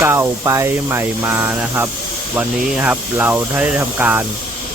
เก่าไปใหม่มานะครับ วันนี้นครับเราได้ทำการ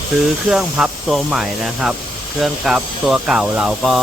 ซื้อเครื่องพับตัวใหม่นะครับ เครื่องกับตัวเก่าเราก็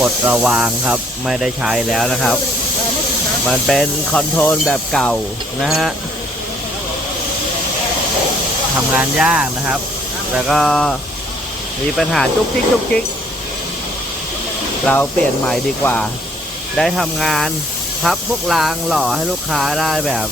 กดระวางครับ ไม่ได้ใช้แล้วนะครับ มันเป็นคอนโทรลแบบเก่านะฮะทำงานยากนะครับ แล้วก็มีปัญหาจุกจิกจุกจิกเราเปลี่ยนใหม่ดีกว่า ได้ทำงานพับพวกรางหล่อให้ลูกค้าได้แบบ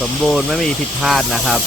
สมบูรณ์ไม่มีผิดพลาดนะครับ